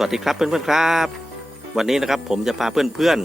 วัสดีครับเพื่อนๆครับ วันนี้นะครับผมจะพาเพื่อน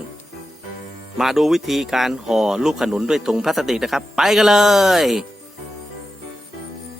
ๆ มาดูวิธีการห่อลูกขนุนด้วยถุงพลาสติกนะครับ ไปกันเลย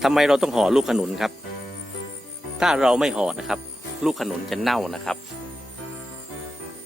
ทำไมเราต้องห่อลูกขนุนครับ ถ้าเราไม่ห่อนะครับ ลูกขนุนจะเน่านะครับ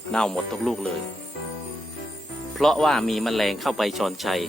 เน่าหมดทุกลูกเลย เพราะว่ามีแมลงเข้าไปชอนชัย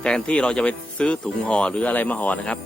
แทนที่เราจะไปซื้อถุงห่อหรืออะไรมาห่อนะครับ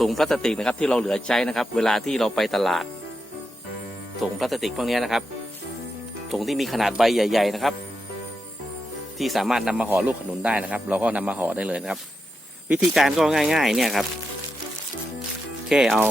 ถุงพลาสติกนะครับที่เราเหลือใช้นะครับ เวลาที่เราไปตลาดถุงพลาสติกพวกนี้นะครับถุงที่มีขนาดใบใหญ่ ๆนะครับ ที่สามารถนำมาห่อลูกขนุนได้นะครับ เราก็นำมาห่อได้เลยนะครับ วิธีการก็ง่าย ๆ เนี่ยครับ แค่เอา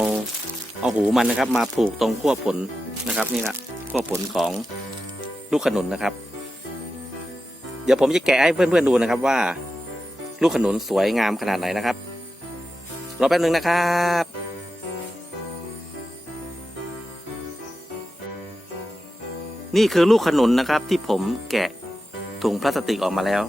เอาหูมันนะครับ มาผูกตรงขั้วผลนะครับ นี่ละขั้วผลของลูกขนุนนะครับ เดี๋ยวผมจะแกะให้เพื่อนๆดูนะครับว่า ลูกขนุนสวยงามขนาดไหนนะครับ รอแป๊บนึงนะครับนี่คือลูกขนุนนะครับที่ผมแกะถุงพลาสติกออกมาแล้ว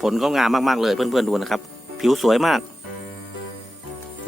ผลก็งามมาก ๆ เลยเพื่อน ๆ ดูนะครับ ผิวสวยมาก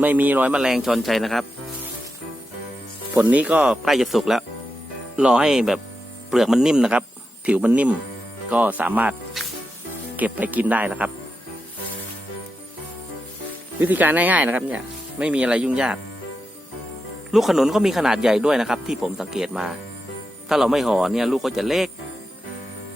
ไม่มีรอยแมลงชอนใจนะครับ ผลนี้ก็ใกล้จะสุกแล้ว รอให้แบบเปลือกมันนิ่มนะครับ ผิวมันนิ่ม ก็สามารถเก็บไปกินได้แล้วครับ วิธีการง่ายๆนะครับ เนี่ย ไม่มีอะไรยุ่งยาก ลูกขนุนก็มีขนาดใหญ่ด้วยนะครับ ที่ผมสังเกตมา ถ้าเราไม่ห่อเนี่ย ลูกก็จะเล็ก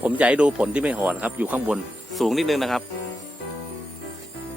ผมจะให้ดูผลที่ไม่ห่อนะครับ อยู่ข้างบนสูงนิดนึงนะครับ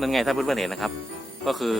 นั่นไงถ้าเพื่อนๆเห็นนะครับ ก็คือ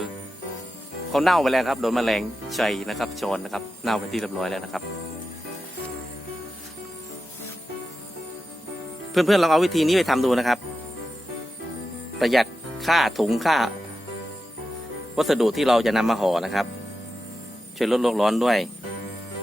เขาเน่าไปแล้วครับโดนแมลงชัยนะครับชอนนะครับ เน่าเป็นที่เรียบร้อยแล้วนะครับ เพื่อนๆลองเอาวิธีนี้ไปทำดูนะครับ ประหยัดค่าถุงค่า วัสดุที่เราจะนำมาห่อนะครับ ช่วยลดโลกร้อนด้วย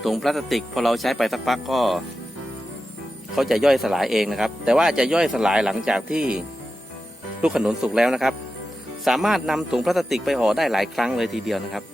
ถุงพลาสติกพอเราใช้ไปสักพักก็เขาจะย่อยสลายเองนะครับ แต่ว่าจะย่อยสลายหลังจากที่ลูกขนุนสุกแล้วนะครับ สามารถนำถุงพลาสติกไปห่อได้หลายครั้งเลยทีเดียวนะครับ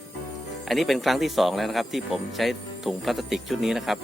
อันนี้เป็นครั้งที่สองแล้วนะครับ ที่ผมใช้ถุงพลาสติกชุดนี้นะครับ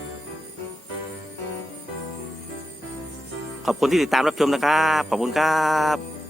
ขอบคุณที่ติดตามรับชมนะครับ ขอบคุณครับ